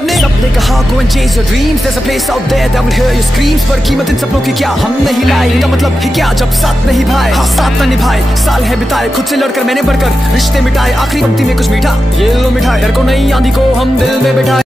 सबने सबने कहा go and chase your dreams? There's a place out there that will hear your screams. पर कीमत इन सपनों की क्या हम नहीं लाए? इनका मतलब है क्या जब साथ नहीं भाई हाँ साथ ना निभाए। साल है बिताए, खुद से लड़कर मैंने बढ़कर रिश्ते मिटाए। आखिरी पंक्ति में कुछ मीठा, ये लो मिठाई। डर को नहीं आंधी को हम दिल में बिठाए।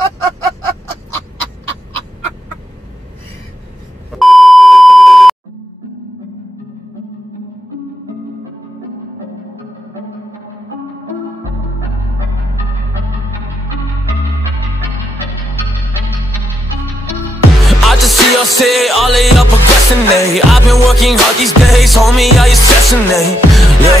Y'all say all lay up aggressively. I've been working hard these days, homie, how you stressing me? Yeah,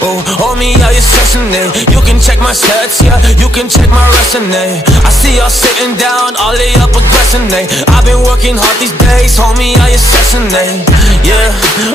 oh, homie, how you stressing me? You can check my stats, yeah, you can check my resume. I see y'all sitting down, all lay up aggressively. I've been working hard these days, homie, how you stressing me?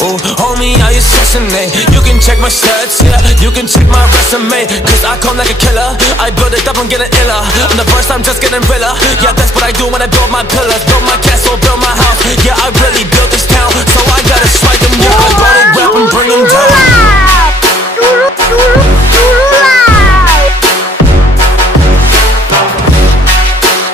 Oh, homie, how you stressing me? You can check my stats, yeah, you can check my resume. Cause I come like a killer, I build it up, I'm getting iller. I'm the first, I'm just getting realer. Yeah, that's what I do when I build my pillars, build my castle, build my house. Yeah, I really built this town, so I gotta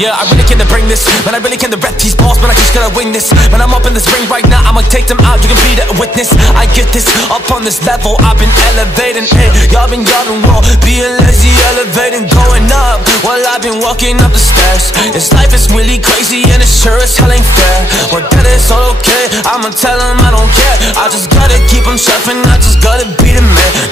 Yeah, I really came to bring this. Man, I really came to rep these balls, man. I just gotta win this. Man, I'm up in this ring right now. I'ma take them out. You can be the witness. I get this up on this level. I've been elevating it. Y'all been yelling, wrong. Being lazy, elevating, going up. While I've been walking up the stairs. This life is really crazy and it sure as hell ain't fair. But that is all okay. I'ma tell them I don't care. I just gotta keep them shuffling. I just gotta be the man.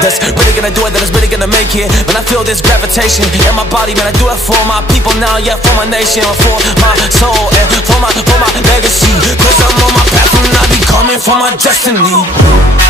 That's really gonna do it. That is gonna make it. When I feel this gravitation in my body, man, I do it for my people now. Yeah, for my nation, for my soul, and for my for my legacy. Cause I'm on my path and I be coming for my destiny.